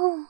うん。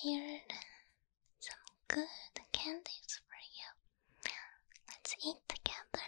Prepared some good candies for you. Let's eat together.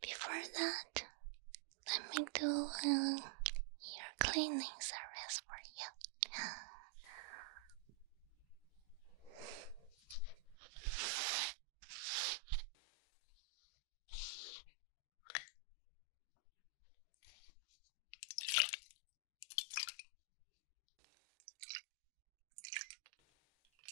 Before that, let me do uh, a ear cleaning service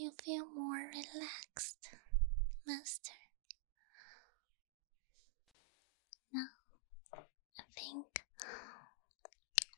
you feel more relaxed, Master? No, I think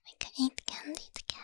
we can eat candy together.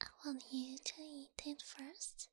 I want you to eat it first.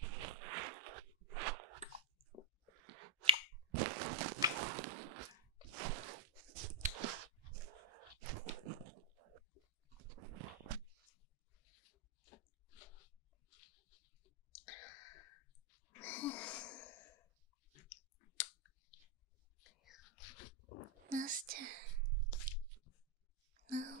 Now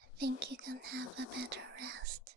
I think you can have a better rest.